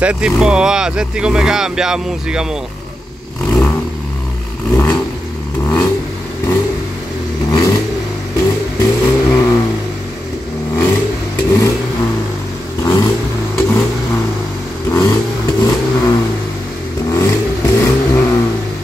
Senti un po', ah, senti come cambia la musica mo.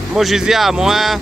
Mo ci siamo, eh?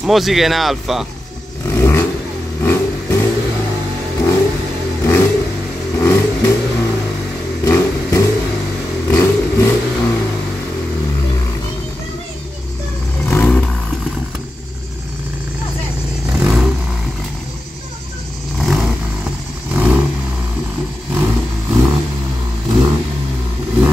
Musica in alfa.